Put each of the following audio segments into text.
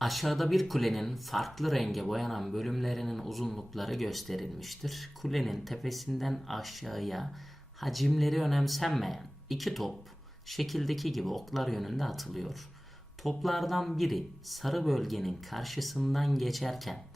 Aşağıda bir kulenin farklı renge boyanan bölümlerinin uzunlukları gösterilmiştir. Kulenin tepesinden aşağıya hacimleri önemsenmeyen iki top şekildeki gibi oklar yönünde atılıyor. Toplardan biri sarı bölgenin karşısından geçerken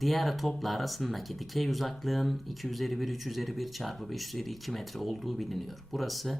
diğer topla arasındaki dikey uzaklığın 2 üzeri 1 3 üzeri 1 çarpı 5 üzeri 2 metre olduğu biliniyor. Burası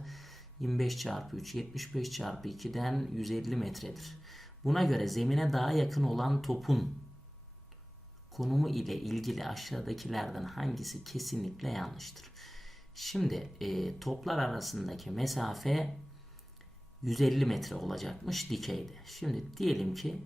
25 çarpı 3 75 çarpı 2'den 150 metredir. Buna göre zemine daha yakın olan topun konumu ile ilgili aşağıdakilerden hangisi kesinlikle yanlıştır? Şimdi e, toplar arasındaki mesafe 150 metre olacakmış dikeyde. Şimdi diyelim ki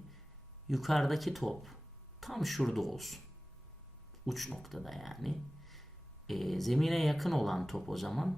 yukarıdaki top tam şurada olsun. Uç noktada yani. E, zemine yakın olan top o zaman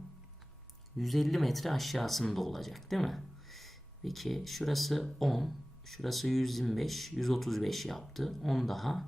150 metre aşağısında olacak değil mi? Peki şurası 10, şurası 125, 135 yaptı. 10 daha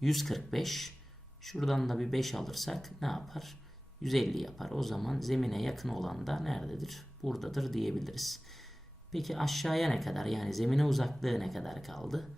145. Şuradan da bir 5 alırsak ne yapar? 150 yapar. O zaman zemine yakın olan da nerededir? Buradadır diyebiliriz. Peki aşağıya ne kadar? Yani zemine uzaklığı ne kadar kaldı?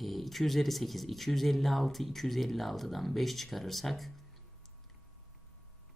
E, 2 üzeri 8, 256, 256'dan 5 çıkarırsak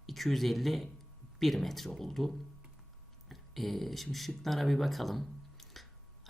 251 metre oldu. Ee, şimdi şıklara bir bakalım.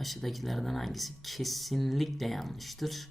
Aşağıdakilerden hangisi kesinlikle yanlıştır?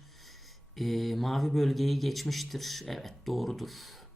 Ee, mavi bölgeyi geçmiştir. Evet doğrudur.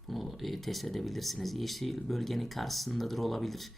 Bunu e, test edebilirsiniz. Yeşil bölgenin karşısındadır olabilir.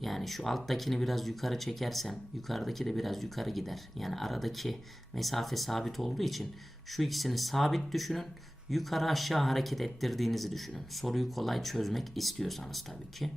Yani şu alttakini biraz yukarı çekersem yukarıdaki de biraz yukarı gider. Yani aradaki mesafe sabit olduğu için şu ikisini sabit düşünün. Yukarı aşağı hareket ettirdiğinizi düşünün. Soruyu kolay çözmek istiyorsanız tabii ki.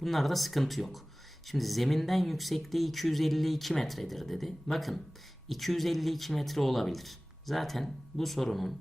Bunlarda sıkıntı yok. Şimdi zeminden yüksekliği 252 metredir dedi. Bakın 252 metre olabilir. Zaten bu sorunun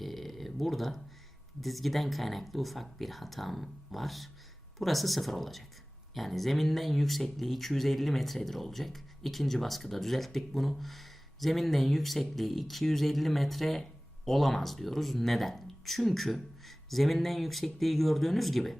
e, burada dizgiden kaynaklı ufak bir hatam var. Burası sıfır olacak. Yani zeminden yüksekliği 250 metredir olacak. İkinci baskıda düzelttik bunu. Zeminden yüksekliği 250 metre olamaz diyoruz. Neden? Çünkü zeminden yüksekliği gördüğünüz gibi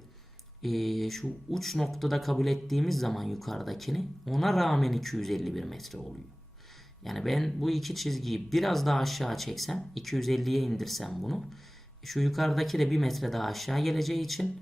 e, şu uç noktada kabul ettiğimiz zaman yukarıdakini ona rağmen 251 metre oluyor. Yani ben bu iki çizgiyi biraz daha aşağı çeksem 250'ye indirsem bunu şu yukarıdaki de bir metre daha aşağı geleceği için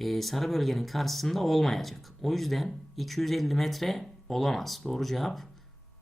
e, sarı bölgenin karşısında olmayacak. O yüzden 250 metre olamaz. Doğru cevap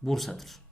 Bursa'dır.